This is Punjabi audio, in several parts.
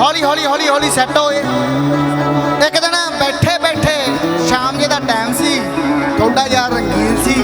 ਹੌਲੀ ਹੌਲੀ ਹੌਲੀ ਹੌਲੀ ਸੈੱਟ ਹੋਏ। ਇੱਕ ਦਿਨ ਬੈਠੇ ਬੈਠੇ ਸ਼ਾਮ ਜੇ ਦਾ ਟਾਈਮ ਸੀ, ਤੁਹਾਡਾ ਯਾਰ ਰੰਗੀਨ ਸੀ।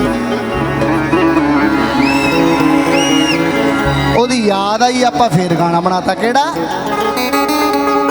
ਉਹਦੀ ਯਾਦ ਆਈ, ਆਪਾਂ ਫੇਰ ਗਾਣਾ ਬਣਾਤਾ, ਕਿਹੜਾ?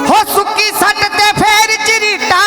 ਹੋ ਸੁੱਕੀ ਸੱਟ ਤੇ ਫੇਰ ਚਰੀਟਾਂ।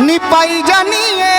ਨੀ ਪਾਈ ਜਾਨੀ ਏ।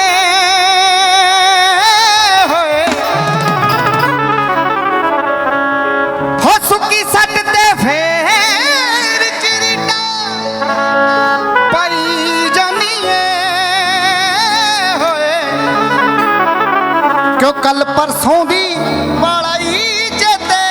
ਕਿਉਂ ਕੱਲ ਪਰਸੋਂ ਦੀ ਵਾਲਾਈ ਚੇਤੇ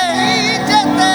ਚੇਤੇ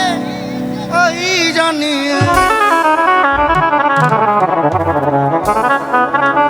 ਆਈ ਜਾਨੀ ਏ।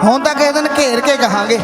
ਹੁਣ ਤਾਂ ਕਿਸੇ ਦਿਨ ਘੇਰ ਕੇ ਕਹਾਂਗੇ।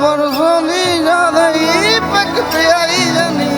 ਪਰਸੋਂ ਦੀ ਯਾਦ ਹੀ ਪੱਕ ਤੇ ਆਈ ਜਾਨੀ।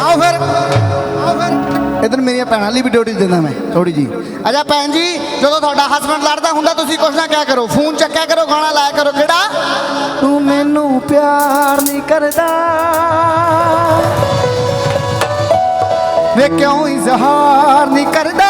ਆਓ ਫਿਰ ਆਓ ਫਿਰ। ਇਧਰ ਮੇਰੀਆਂ ਭੈਣਾਂ ਲਈ ਵੀ ਡਿਊਟੀ ਦਿੰਦਾ ਮੈਂ ਥੋੜੀ ਜੀ ਅਜਾ ਭੈਣ ਜੀ ਜਦੋਂ ਤੁਹਾਡਾ ਹਸਬੰਡ ਲੜਦਾ ਹੁੰਦਾ ਤੁਸੀਂ ਕੁਛ ਨਾ ਕਿਆ ਕਰੋ ਫੋਨ ਚੱਕਿਆ ਕਰੋ ਗਾਣਾ ਲਾਇਆ ਕਰੋ ਕਿਹੜਾ? ਤੂੰ ਮੈਨੂੰ ਪਿਆਰ ਨਹੀਂ ਕਰਦਾ। ਵੇ ਕਿਉਂ ਇਜ਼ਹਾਰ ਨਹੀਂ ਕਰਦਾ?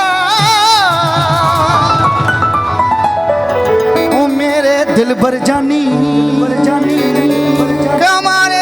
ਦਿਲ ਬਰ ਜਾਨੀ ਬਰ ਜਾਨੀ ਕਮਾਰੇ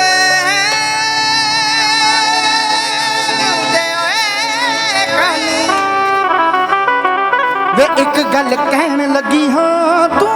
ਵੇ ਇੱਕ ਗੱਲ ਕਹਿਣ ਲੱਗੀ ਹਾਂ ਤੂੰ।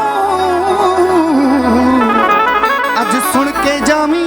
ਅੱਜ ਸੁਣ ਕੇ ਜਾਵੀਂ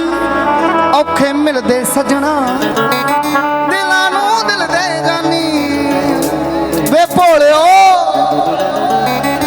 ਔਖੇ ਮਿਲਦੇ ਸਜਣਾ। ਦਿਲਾਂ ਨੂੰ ਦਿਲ ਦੇ ਜਾਨੀ। ਵੇ ਭੋਲਿਓ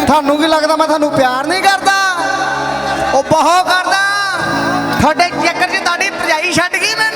ਤੁਹਾਨੂੰ ਕੀ ਲੱਗਦਾ ਮੈਂ ਤੁਹਾਨੂੰ ਪਿਆਰ ਨਹੀਂ ਕਰਦਾ? ਬਹੁਤ ਕਰਦਾ। ਤੁਹਾਡੇ ਚੱਕਰ 'ਚ ਤੁਹਾਡੀ ਭਰਜਾਈ ਛੱਡ ਗਈ ਮੈਂ।